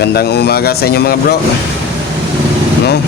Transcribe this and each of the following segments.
Magandang umaga sa inyo mga bro. No?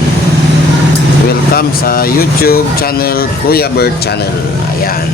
Welcome sa YouTube channel Kuya Bird Channel. Ayan.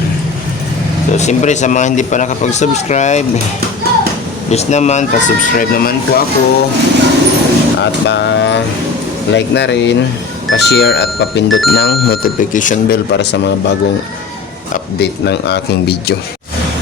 So, siyempre sa mga hindi pa nakapag-subscribe, please naman, pa-subscribe naman po ako. At pa-like na rin, pa-share at papindot ng notification bell para sa mga bagong update ng aking video.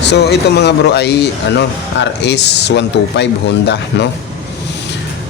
So, ito mga bro ay ano, RS 125 Honda, no?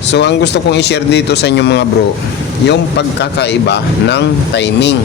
So, ang gusto kong i-share dito sa inyo mga bro, yung pagkakaiba ng timing.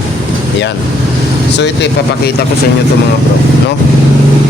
Yan. So, ito ipapakita ko sa inyo to mga bro, no?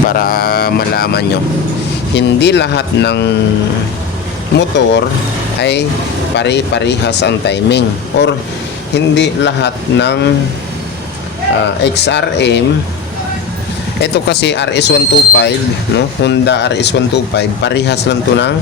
Para malaman nyo. Hindi lahat ng motor ay pare-parihas ang timing. Or, hindi lahat ng ah, XRM ito kasi RS125 no Honda RS125 parehas lang to ng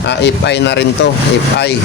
Ah, FI na rin to, FI.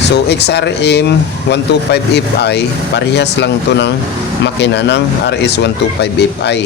So, XRM 125 FI, parehas lang to ng makina ng RS125 FI.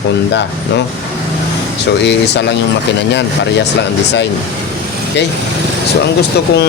Honda, no? So, iisa lang yung makina niyan, parehas lang ang design. Okay? So, ang gusto kong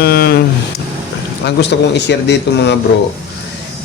ang gusto kong i-share dito mga bro,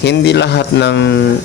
hindi lahat ng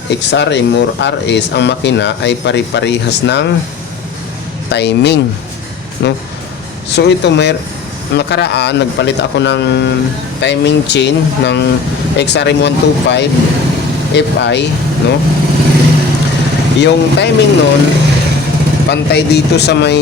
XRM or RS ang makina ay pare-parehas ng timing, no? So, ito may nakaraan nagpalit ako ng timing chain ng XRM125 FI no? Yung timing nun pantay dito sa may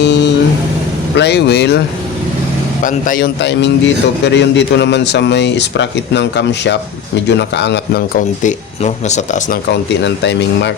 flywheel pantay yung timing dito pero yung dito naman sa may sprocket ng camshaft medyo nakaangat ng kaunti no? Nasa taas ng kaunti ng timing mark.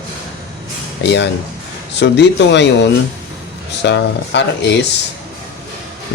Ayan. So dito ngayon sa RS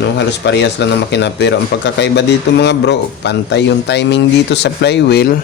no halos parehas lang ng makina. Pero ang pagkakaiba dito mga bro pantay yung timing dito sa flywheel.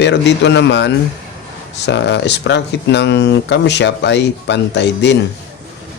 Pero dito naman sa sprocket ng camshaft ay pantay din.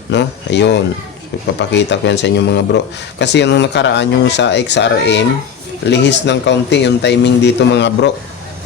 No? Ayun. Ipapakita ko yan sa inyo mga bro. Kasi yung nakaraan yung sa XRM lihis ng kaunti yung timing dito mga bro.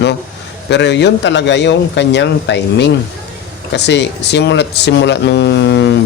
No? Pero yun talaga yung kanyang timing kasi simulat simula nung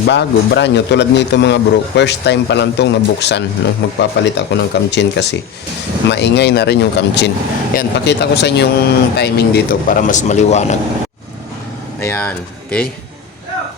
bago, brand new, tulad nito mga bro, first time pa lang tong nabuksan. No? Magpapalit ako ng kamchin kasi maingay na rin yung kamchin. Yan, pakita ko sa inyo yung timing dito para mas maliwanag. Ayan, okay?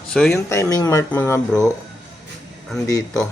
So, yung timing mark mga bro, andito.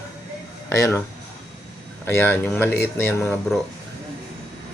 Ayan o. Ayan, yung maliit na yan mga bro.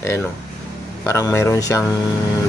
Ayan o. Parang mayroon siyang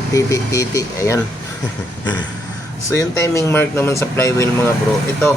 titik-titik. Ayan. So yung timing mark naman sa flywheel mga bro, ito.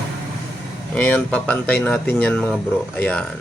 Ngayon papantay natin yan mga bro. Ayan.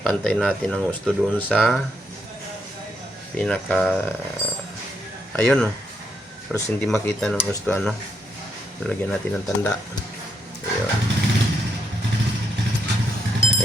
Pantay natin ang gusto doon sa pinaka ayun oh. Pero hindi makita ng gusto ano. Lalagyan natin ng tanda. Ayun.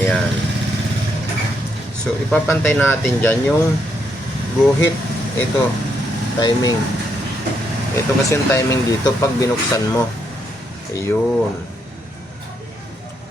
Ayan. So ipapantay natin dyan yung guhit. Ito. Timing. Ito kasi yung timing dito pag binuksan mo. Ayun.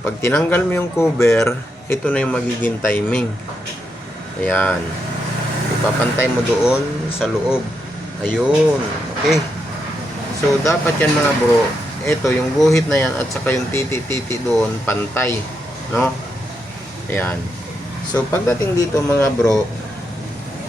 Pag tinanggal mo yung cover, ito na yung magiging timing. Ayan. Ipapantay mo doon sa loob. Ayun. Okay. So, dapat yan mga bro, ito yung guhit na yan at saka yung titi-titi doon, pantay. No? Ayan. So, pagdating dito mga bro,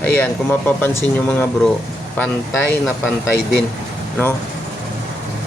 ayan, kung mapapansin nyo mga bro, pantay na pantay din no?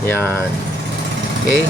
Yan. Okay?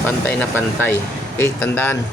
Pantay na pantay. Okay tandaan.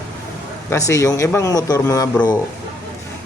Kasi yung ibang motor mga bro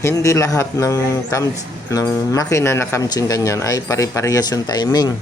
hindi lahat ng cam ng makina na kamching ganyan ay pare-parehas yung timing.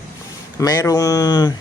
Mayroong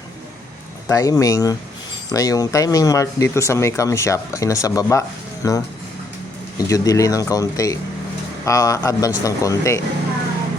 timing na yung timing mark dito sa may camshaft ay nasa baba no? Medyo delay ng kaunti. Ah, advance ng konti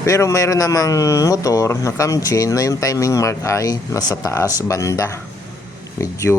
pero mayroon namang motor na camchin na yung timing mark ay nasa taas banda. Medyo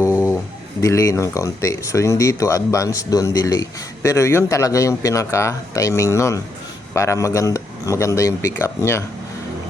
delay ng kaunti. So yung dito advance, doon delay. Pero yun talaga yung pinaka timing nun para maganda maganda yung pick up niya.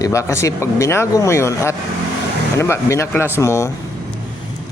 'Di ba? Kasi pag binago mo yun at ano ba, binaklas mo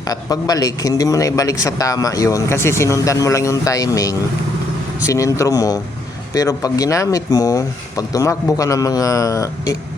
at pagbalik, hindi mo na ibalik sa tama yun kasi sinundan mo lang yung timing, sinintro mo, pero pag ginamit mo, pag tumakbo ka ng mga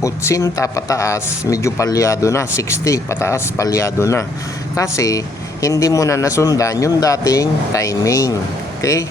80 pataas, medyo palyado na. 60 pataas, palyado na. Kasi, hindi mo na nasundan yung dating timing. Okay?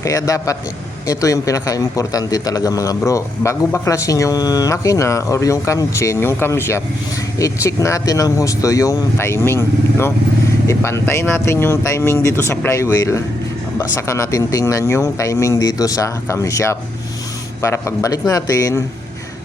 Kaya dapat ito yung pinaka-importante talaga mga bro. Bago baklasin yung makina or yung cam chain, yung camshaft, i-check natin ng husto yung timing, no? Ipantay natin yung timing dito sa flywheel, saka natin tingnan yung timing dito sa camshaft. Para pagbalik natin,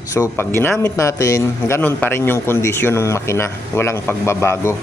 so pag ginamit natin, ganun pa rin yung kondisyon ng makina. Walang pagbabago,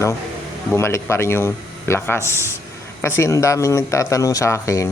no? Bumalik pa rin yung lakas. Kasi ang daming nagtatanong sa akin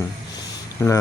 na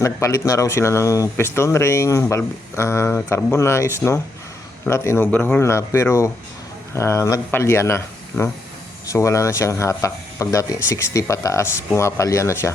nagpalit na raw sila ng piston ring, valve, ah, carbonize, no? Lahat in-overhaul na pero ah, nagpalya na, no? So wala na siyang hatak. Pag dati 60 pataas, pumapalya na siya.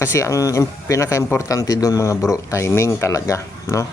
Kasi ang im- pinaka-importante doon mga bro, timing talaga, no?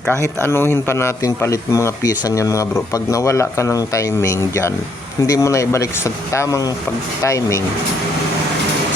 Kahit anuhin pa natin palit yung mga pisa niyan mga bro, pag nawala ka ng timing dyan, hindi mo na ibalik sa tamang pag-timing,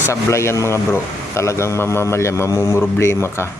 sablay yan mga bro. Talagang mamamalya, mamumroblema ka.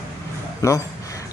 No?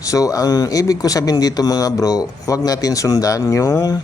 So, ang ibig ko sabihin dito mga bro, wag natin sundan yung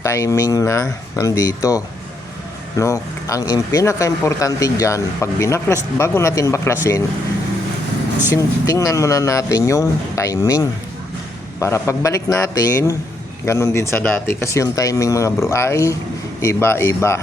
timing na nandito. No? Ang im- pinaka-importante dyan, pag binaklas, bago natin baklasin, sin- tingnan muna natin yung timing. Para pagbalik natin, ganun din sa dati. Kasi yung timing mga bro ay iba-iba.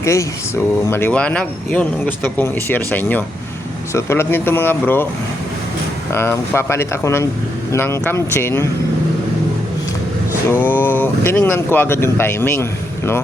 Okay, so maliwanag. Yun ang gusto kong i-share sa inyo. So tulad nito mga bro, ah, magpapalit ako ng, ng cam chain. So, tiningnan ko agad yung timing, no?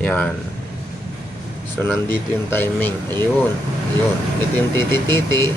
Yan. So, nandito yung timing. Ayun. Ayun. Ito yung titi-titi.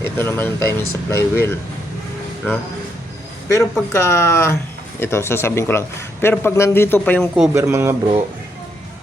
Ito naman yung timing sa flywheel. No? Pero pagka... Ito, sasabihin ko lang. Pero pag nandito pa yung cover, mga bro,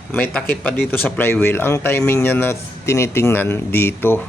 may takip pa dito sa flywheel. Ang timing niya na tinitingnan dito.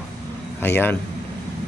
Ayan.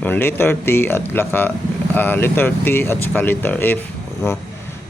Yung letter T at laka, ah, letter T at saka letter F. No?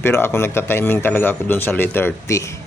Pero ako nagta-timing talaga ako doon sa letter T.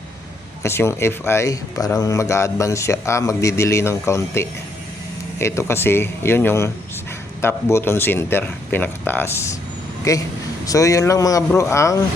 Kasi yung FI, parang mag-advance siya. Ah, magdi-delay ng kaunti. Ito kasi, yun yung top button center, pinakataas. Okay? So, yun lang mga bro, ang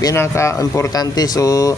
pinaka-importante. So,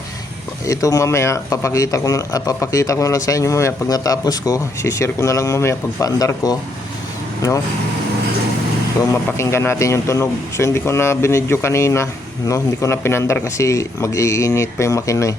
ito mamaya, papakita ko na, ah, papakita ko na lang sa inyo mamaya pag natapos ko. share ko na lang mamaya pag paandar ko. No? So, mapakinggan natin yung tunog. So, hindi ko na binidyo kanina. No? Hindi ko na pinandar kasi mag-iinit pa yung makina eh.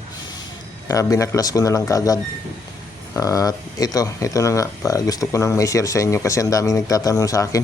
Kaya binaklas ko na lang kagad. At ito, ito na nga. Para gusto ko nang may share sa inyo kasi ang daming nagtatanong sa akin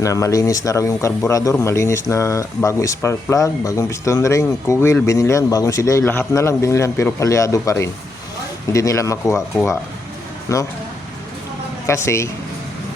na malinis na raw yung carburetor, malinis na bagong spark plug, bagong piston ring, coil, binilihan, bagong silay, lahat na lang binilihan pero palyado pa rin. Hindi nila makuha-kuha. No? Kasi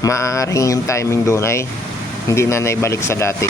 maaaring yung timing doon ay hindi na naibalik sa dati.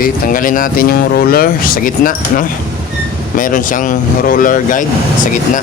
Okay, tanggalin natin yung roller sa gitna, no? Mayroon siyang roller guide sa gitna.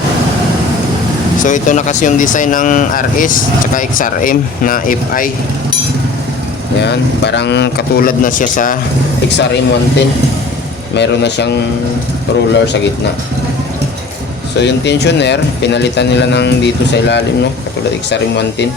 So ito na kasi yung design ng RS tsaka XRM na FI. Yan, parang katulad na siya sa XRM 110. Meron na siyang roller sa gitna. So yung tensioner, pinalitan nila ng dito sa ilalim, no? Katulad XRM 110.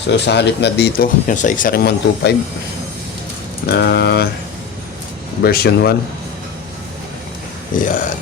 So sa halit na dito, yung sa XRM 125 na version 1 yan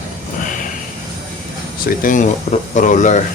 so ito yung ro- roller.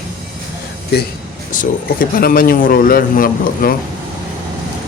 Okay. So okay pa naman yung roller mga bro no?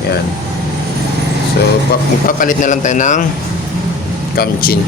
Yan so pa- magpapalit na lang tayo ng kamchin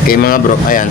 okay mga bro ayan.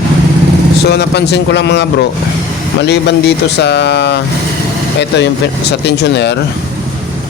So napansin ko lang mga bro maliban dito sa ito yung sa tensioner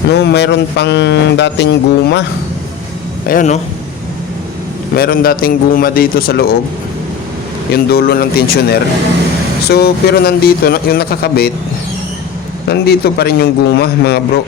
no mayroon pang dating guma. Ayan no. Meron dating guma dito sa loob. Yung dulo ng tensioner. So, pero nandito, na- yung nakakabit, nandito pa rin yung guma, mga bro.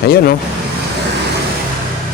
Ayan no.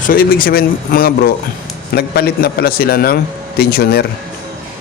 So, ibig sabihin, mga bro, nagpalit na pala sila ng tensioner.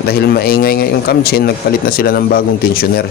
Dahil maingay nga yung camchin, nagpalit na sila ng bagong tensioner.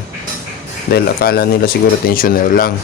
Dahil akala nila siguro tensioner lang.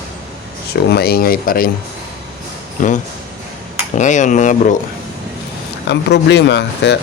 So, maingay pa rin. No? Ngayon mga bro, ang problema kaya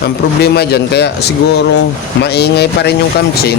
ang problema diyan kaya siguro maingay pa rin yung camchin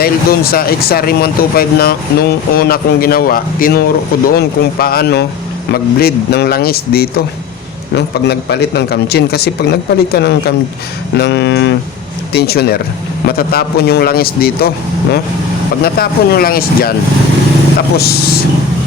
Dahil doon sa XRM 125 na nung una kong ginawa, tinuro ko doon kung paano mag-bleed ng langis dito. No, pag nagpalit ng camchin kasi pag nagpalit ka ng cam, ng tensioner, matatapon yung langis dito, no? Pag natapon yung langis diyan, tapos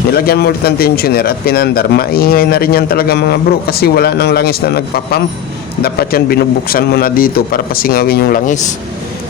nilagyan mo ulit ng tensioner at pinandar, maingay na rin yan talaga mga bro kasi wala nang langis na nagpapump. Dapat yan binubuksan mo na dito para pasingawin yung langis.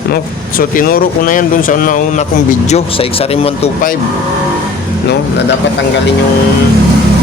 No? So tinuro ko na yan dun sa nauna kong video sa XRM 125 no? na dapat tanggalin yung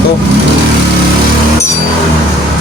to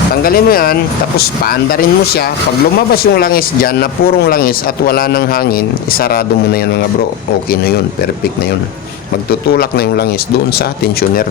Tanggalin mo yan, tapos paandarin mo siya. Pag lumabas yung langis dyan, na purong langis at wala ng hangin, isarado mo na yan mga bro. Okay na yun, perfect na yun. Magtutulak na yung langis doon sa tensioner.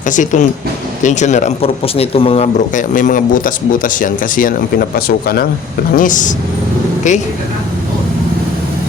Kasi itong tensioner, ang purpose nito mga bro, kaya may mga butas-butas yan kasi yan ang pinapasukan ng langis. Okay?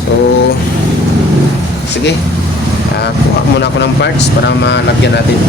So, sige. Ah, kuha muna ako ng parts para malagyan natin.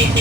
Start.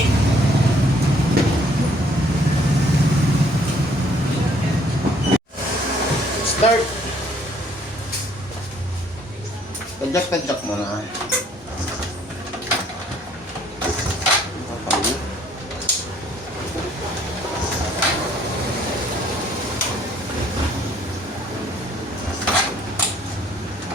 Tadyak-tadyak mo na.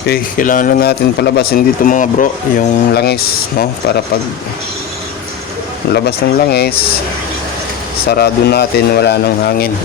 Okay, kailangan lang natin palabasin dito mga bro yung langis, no? Para pag labas ng langis, sarado natin wala nang hangin.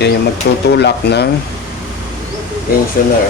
Yun yung magtutulak ng tensioner.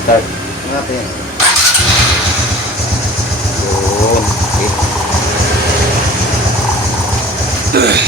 Start natin. Yun. Okay.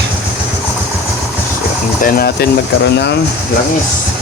So, natin magkaroon ng langis.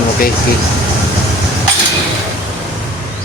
Yun, okay, okay.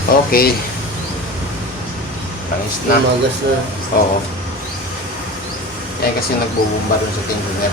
Okay. Langis na. Umagas na. Oo. Eh kasi nagbubumba dun sa tensioner.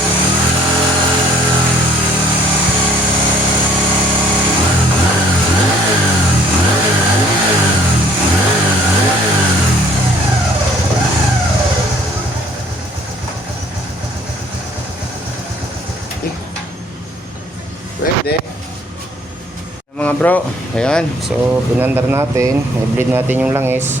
Bro, ayan. So, pinandar natin. I-bleed natin yung langis.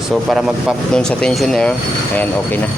So, para mag-pump doon sa tensioner, ayan, okay na.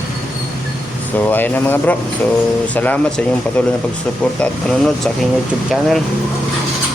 So, ayan na mga bro. So, salamat sa inyong patuloy na pagsusuporta at panonood sa aking YouTube channel.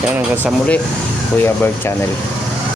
Yan hanggang sa muli, Kuya Bird Channel.